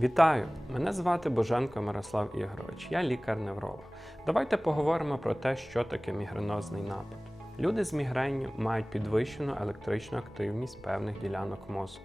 Вітаю! Мене звати Боженко Мирослав Ігорович, я лікар-невролог. Давайте поговоримо про те, що таке мігренозний напад. Люди з мігренню мають підвищену електричну активність певних ділянок мозку,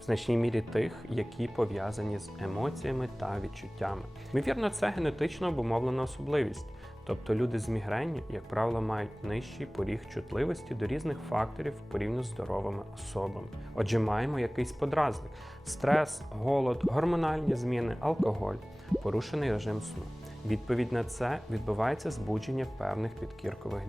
в значній мірі тих, які пов'язані з емоціями та відчуттями. Ймовірно, це генетично обумовлена особливість. Тобто люди з мігренню, як правило, мають нижчий поріг чутливості до різних факторів порівняно з здоровими особами. Отже, маємо якийсь подразник: стрес, голод, гормональні зміни, алкоголь, порушений режим сну. Відповідь на це відбувається збудження певних підкіркових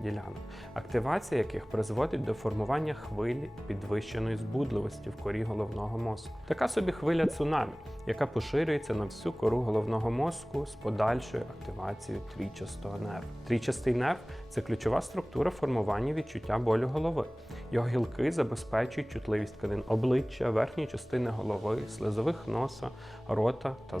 ділянок, активація яких призводить до формування хвилі підвищеної збудливості в корі головного мозку. Така собі хвиля цунамі, яка поширюється на всю кору головного мозку з подальшою активацією трійчастого нерву. Трійчастий нерв це ключова структура формування відчуття болю голови. Його гілки забезпечують чутливість тканин обличчя, верхньої частини голови, слизових носа, рота та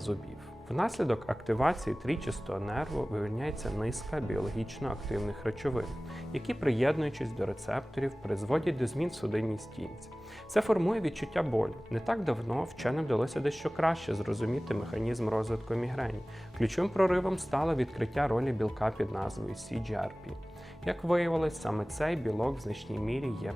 зубів. Внаслідок активації трічистого нерву вивільняється низка біологічно активних речовин, які, приєднуючись до рецепторів, призводять до змін в судинній стінці. Це формує відчуття болю. Не так давно вченим вдалося дещо краще зрозуміти механізм розвитку мігрені. Ключовим проривом стало відкриття ролі білка під назвою CGRP. Як виявилось, саме цей білок в значній мірі є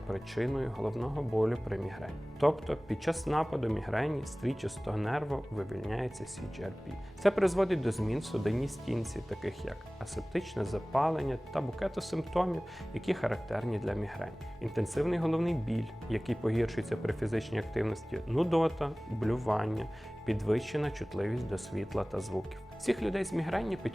причиною головного болю при мігрені. Тобто під час нападу мігрені з трійчастого нерву вивільняється CGRP. Це призводить до змін в судинній стінці, таких як асептичне запалення та букету симптомів, які характерні для мігрені. Інтенсивний головний біль, який погіршується при фізичній активності, нудота, блювання, підвищена чутливість до світла та звуків. Всіх людей з мігренні під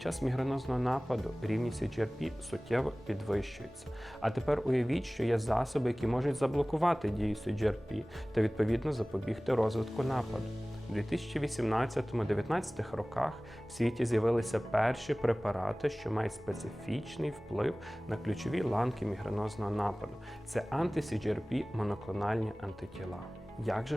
час мігренозного нападу рівні CGRP суттєво підвищуються. А тепер уявіть, що є засоби, які можуть заблокувати дію CGRP та відповідно запобігти розвитку нападу. У 2018-19 роках в світі з'явилися перші препарати, що мають специфічний вплив на ключові ланки мігренозного нападу. Це анти-CGRP моноклональні антитіла. Як же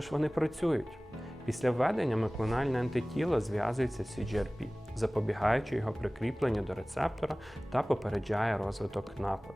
ж вони працюють? Після введення моноклональне антитіло зв'язується з CGRP, запобігаючи його прикріпленню до рецептора та попереджає розвиток нападу.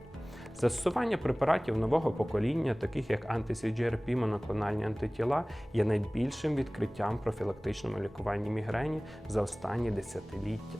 Застосування препаратів нового покоління, таких як анти-CGRP моноклональні антитіла, є найбільшим відкриттям профілактичному лікуванні мігрені за останні десятиліття.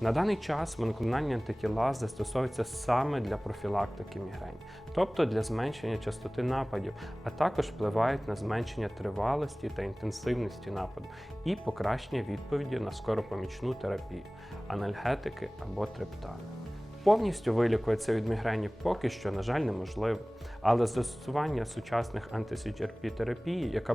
На даний час моноклональні антитіла застосовуються саме для профілактики мігрень, тобто для зменшення частоти нападів, а також впливають на зменшення тривалості та інтенсивності нападу і покращення відповіді на скоропомічну терапію, анальгетики або триптани. Повністю вилікуватися від мігрені поки що, на жаль, неможливо. Але застосування сучасних анти-CGRP терапії, яка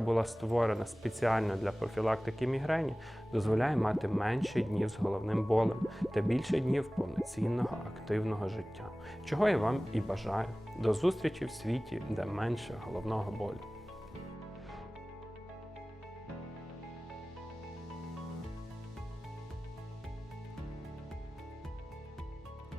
була створена спеціально для профілактики мігрені, дозволяє мати менше днів з головним болем та більше днів повноцінного активного життя, чого я вам і бажаю. До зустрічі в світі, де менше головного болю.